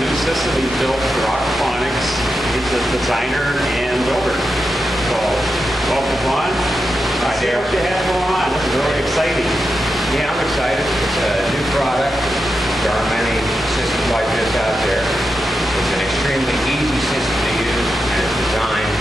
new system he built for aquaponics. He's a designer and builder. So, welcome on. I see there. what you have going on. This is really exciting. Yeah, I'm excited. It's a new product. There aren't many systems like this out there. It's an extremely easy system to use and it's designed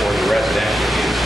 for the residential use.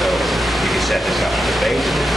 So you can set this up in the basement,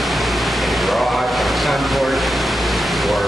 in the garage, on the sun porch, or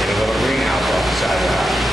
in a little greenhouse off the side of the house.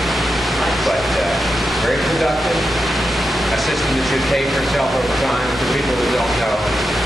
But uh, very productive. A system that should pay for itself over time. For people who don't know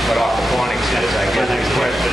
what aquaponics is, I guess. next question.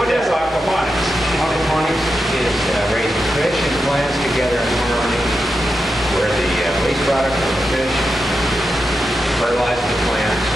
What is aquaponics? Aquaponics is uh, raising fish and plants together in harmony, where the uh, waste product from the fish fertilizes the plants,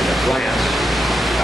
and the plants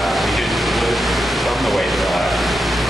uh, reduce the pollution from the waste product,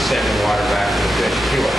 sending water back to the fish to pure.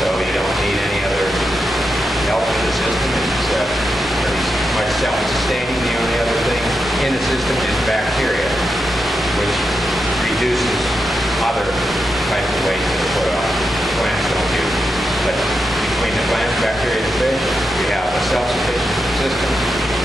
So you don't need any other help in the system. It's uh, much self-sustaining. The only other thing in the system is bacteria, which reduces other types of waste that are put on. Plants don't use. But between the plants, bacteria, and fish, we have a self-sufficient system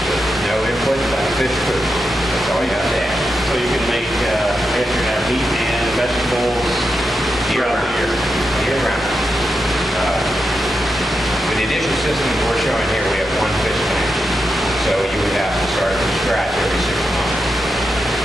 with no input but fish food. That's all you have to add. So you can make, uh, guess you have meat and vegetables throughout the year. Year round. Uh, The addition system that we're showing here, we have one fish tank. So you would have to start from scratch every six months.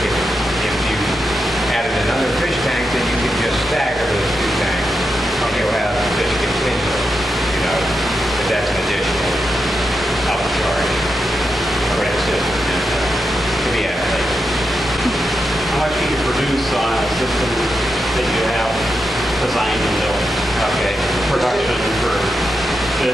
If, if you added another fish tank, then you can just stagger those two tanks, and you'll have fish continually, you know, but that's an additional upcharge for the system, and uh, to be added later. How much can you produce on a system that you have designed and built? Okay. Production for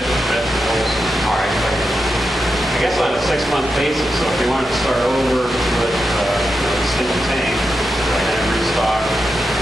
fish, vegetables, All right. I guess on a six-month basis, so if you wanted to start over with uh, you a single tank and then restock,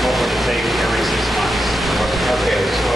what would it take every six months? Okay, so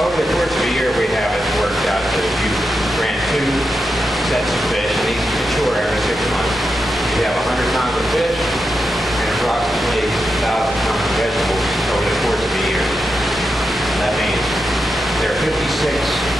over the course of a year, we have it worked out that you ran two sets of fish, and these mature every six months, you have 100 pounds of fish and approximately 1,000 pounds of vegetables over the course of a year. That means there are 56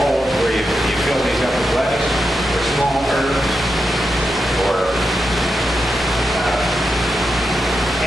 holes where you, you fill these up with lettuce, or small herbs, or uh,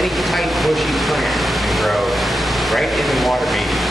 any tight bushy plant can grow right in the water medium.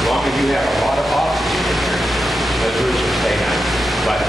As long as you have a lot of oxygen in there, those roots will stay nice. But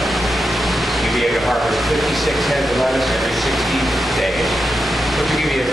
you'll be able to harvest 56 heads of lettuce every 60 days, which will give you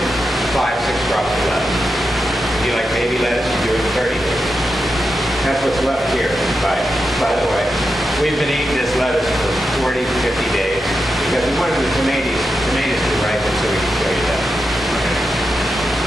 five, six crops of lettuce. If you like baby lettuce, you do it in 30 days. That's what's left here, by, by the way. We've been eating this lettuce for 40, 50 days because we wanted the tomatoes, tomatoes to ripen so we can show you that.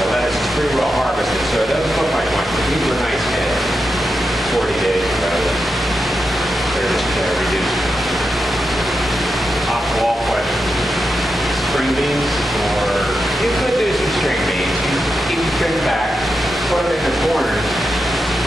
The lettuce is pretty well harvested, so it doesn't look like much, but these are nice heads. 40 days rather than, just uh, reduced. Off-the-wall question. Spring beans or You could do some string beans, you keep them back, put them in the corners,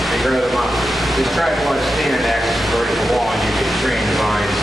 and grow them up. Just try to put a standard axis vertical wall, and you can string the vines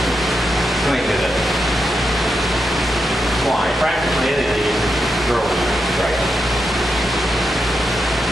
clean to the line. practically anything you can grow. Right.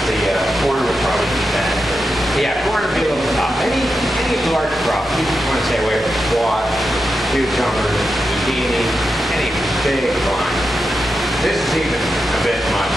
The, uh, Corn would probably be bad. yeah, corn would be a. Any, any large crop, you want to stay away from squash, cucumbers, zucchini, any big vine. This is even a bit much.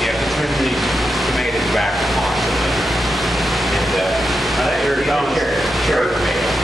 You have to trim these tomatoes back constantly. And, uh, I thought you were even telling us- cherry, cherry tomatoes.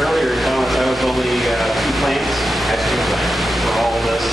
Earlier, us that was only uh, two plants That's two plants. for all of this.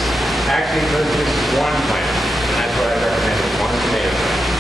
Actually, this is one plant, and that's what I recommend, one tomato plant.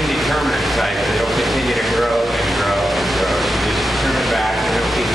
Indeterminate type, it'll continue to grow and grow and grow. You just trim it back, and it'll keep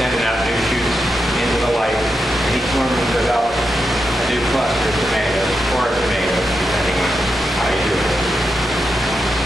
sending out new shoots into the light, and each one will develop a new cluster of tomatoes, or tomatoes, depending on how you do it.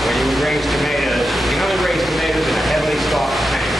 When you raise tomatoes, you can only raise tomatoes in a heavily stocked tank.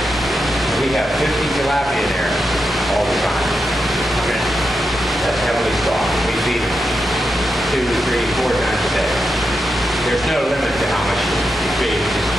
We have 50 tilapia in there all the time. Okay. That's heavily stocked. We feed them two, three, four times a day. There's no limit to how much you feed. Just,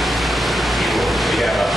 you will, we have a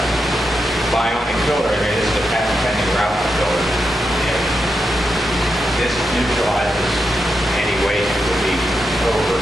bionic filter. I mean, this is a patent pending route filter. And this neutralizes any waste that would be over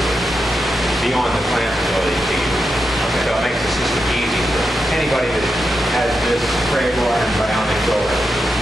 beyond the plant's ability to use. So it makes the system easy for anybody that has this spray bar and bionic roller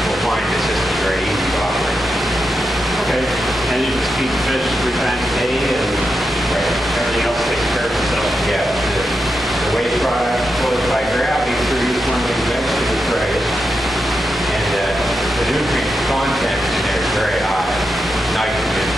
will find this system very easy to operate. Okay, and you just feed the fish three times a day and everything else takes care of itself. Yeah, the, the waste product flows by gravity through each one of these vegetable trays. And uh, the nutrient content in there is very high. Nitrogen,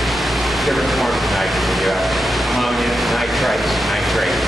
different forms of nitrogen. You have ammonia, nitrites, nitrates.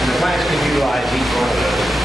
And the plants can utilize each one of those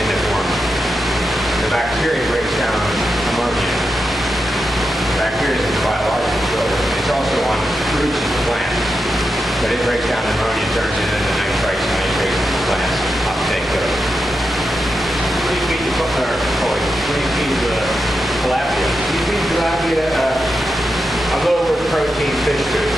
in the form. The bacteria breaks down ammonia. Bacteria is a biological filter. It's also on roots of plants. But it breaks down ammonia, turns it into nitrites and nitrates in plants. Uptake those. What do you feed the, co- or, oh, wait, what do you feed the tilapia? You feed tilapia uh, a lower protein fish food,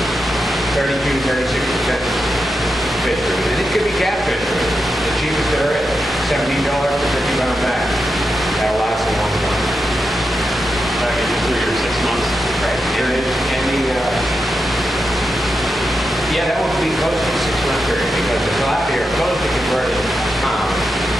32, 36 percent fish food, and it could be catfish food, the cheapest there is, seventeen dollars for 50 pound bag. That'll last a long time. That gets you through your six months. Right. And, it, and the uh, yeah, that would be close to a six month period because the tilapia are close to converted to pound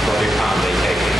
for every pound they take in.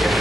Yeah.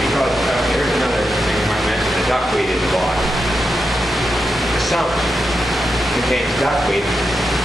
Because uh, here's another thing you might mention: the duckweed is bought. The sump contains duckweed.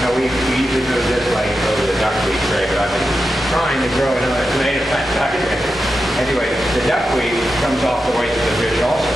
Now we, we usually do this like over the duckweed tray, but I've been trying to grow another tomato plant duckweed. Anyway, the duckweed comes off the waste of the fish also,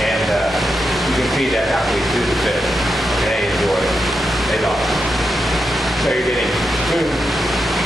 and uh, you can feed that duckweed to the fish. They enjoy it. They it. So you're getting food,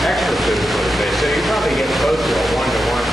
extra food for the fish. So you probably get close to a one-to-one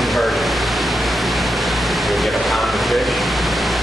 conversion. You'll get a pound of fish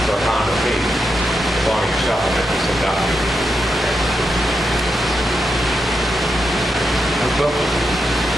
for a pound of feed, as long as you supplement with some. Well,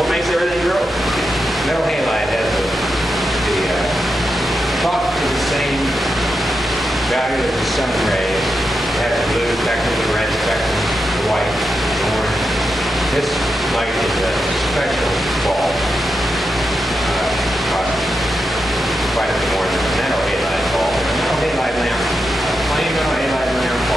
what makes everything grow? Metal halide has the, the uh, to the same value as the sun rays. Has the blue spectrum, the red spectrum, the white, the orange. This light is a special ball Uh, quite a bit more than a metal halide bulb. A metal halide lamp, a plain metal halide lamp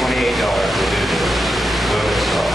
twenty-eight dollars will do this. Little stuff.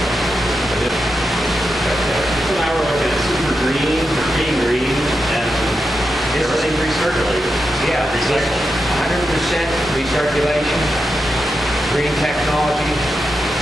But this, but, uh, So now we're looking at super green, or being green, and everything recirculated. Yeah, Recycled. Hundred percent recirculation, green technology,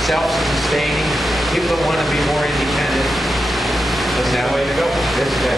self-sustaining. People want to be more independent, this is the way to go. This is a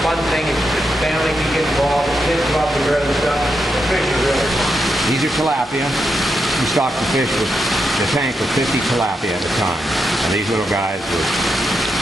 fun thing. The family can get involved, the kids love the stuff. The fish are really fun. These are tilapia. We stock the fish with the tank with 50 tilapia at a time. And these little guys were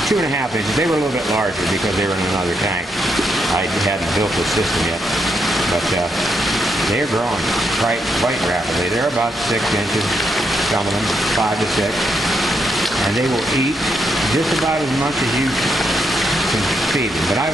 two and a half inches. They were a little bit larger because they were in another tank. I hadn't built the system yet. But uh, they're growing quite, quite rapidly. They're about six inches, some of them, five to six. And they will eat just about as much as you can feed them. But I,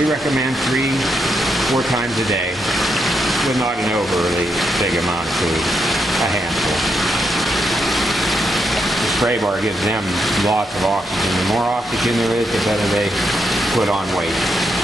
we recommend three, four times a day with not an overly big amount of food, a handful. The spray bar gives them lots of oxygen. The more oxygen there is, the better they put on weight.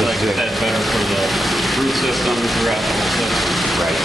Like said, better for the root system throughout the whole system. Right.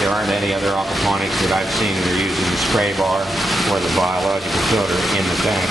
There aren't any other aquaponics that I've seen that are using the spray bar or the biological filter in the tank.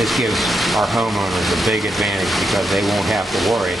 This gives our homeowners a big advantage because they won't have to worry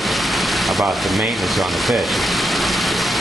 about the maintenance on the fish.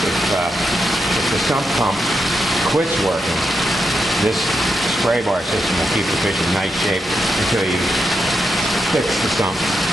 If, uh, if the sump pump quits working, this spray bar system will keep the fish in nice shape until you fix the sump.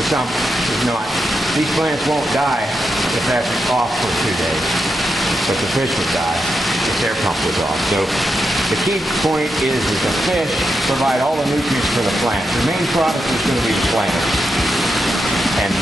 The sump is not. These plants won't die if that's off for two days, but the fish would die if their pump was off. So the key point is that the fish provide all the nutrients for the plant. The main product is going to be the plant. And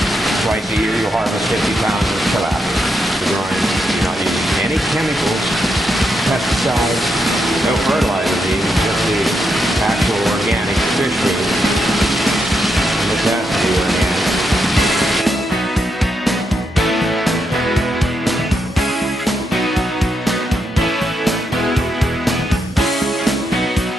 twice a year you'll harvest 50 pounds of tilapia. You're not using any chemicals, pesticides, no fertilizers even, just